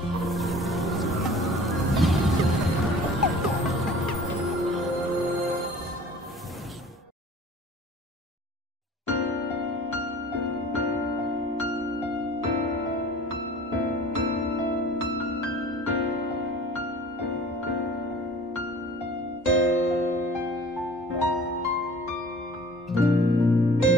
si